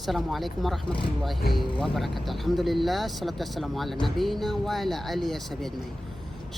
আসসালামু আলাইকুম রহমতুল্লাহি ওয়াবারাকাত আলহামদুলিল্লাহ সালাতাম আল্লাহ নবীনা ওয়াইলা আলিয়া সাবি আজমাই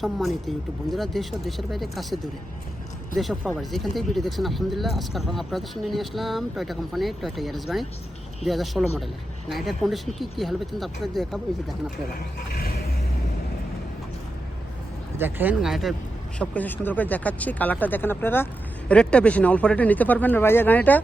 সম্মানিত ইউটিউব বন্ধুরা, দেশ ও দেশের বাইরে কাছে দূরে, দেশ ও প্রবাস, যেখান থেকে ভিডিও দেখছেন, আলহামদুলিল্লাহ আজকাল আপনাদের সঙ্গে নিয়ে আসলাম টয়টা কোম্পানির টয়টা ইয়ারস গাড়ি দুই হাজার ষোলো মডেলের গাড়িটার কন্ডিশন কী কী হেলবে কিন্তু আপনাদের দেখাবো, এই যে দেখেন আপনারা। দেখেন গাড়িটার সব কিছু সুন্দর করে দেখাচ্ছি কালারটা দেখেন আপনারা। রেটটা বেশি না, অল্প রেটে নিতে পারবেন ভাইয়া গাড়িটা।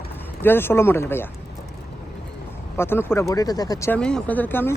দু হাজার ষোলো মডেল ভাইয়া। প্রথমে পুরো বডিটা দেখাচ্ছি আমি আপনাদেরকে আমি।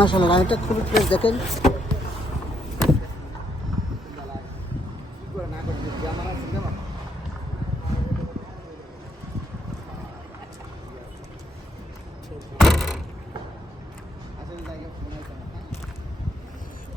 মাসাল্লাহ গাড়িটা খুবই ফ্রেশ দেখেন।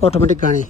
অটোমেটিক গাড়ি।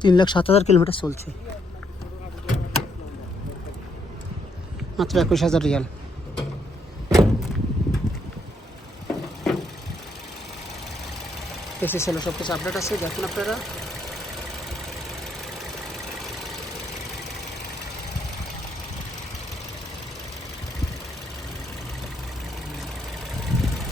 তিন লাখ সাত হাজার কিলোমিটার চলছে। মাত্র একুশ হাজার রিয়াল। এসি সেলে সব কিছু আপডেট আছে দেখুন আপনারা।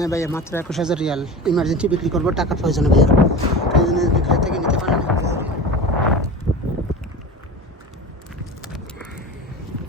হ্যাঁ ভাইয়া, মাত্র একুশ হাজার রিয়াল। ইমার্জেন্সি বিক্রি করব টাকার প্রয়োজন ভাইয়া।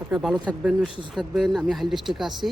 আপনারা ভালো থাকবেন, সুস্থ থাকবেন। আমি হাইল ডিস্ট্রিক্টে আছি,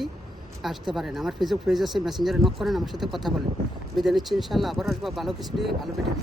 আসতে পারেন। আমার ফেসবুক পেজ আছে, মেসেঞ্জারে নক করেন, আমার সাথে কথা বলেন। বিদায় নিচ্ছি ইনশাল্লাহ আবার আসব, ভালো কিছু নিয়ে, ভালো ভিডিও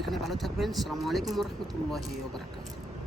এখানে ভালো থাকবেন। সালামু আলাইকুম রহমতুল্লাহি ওবরাকাত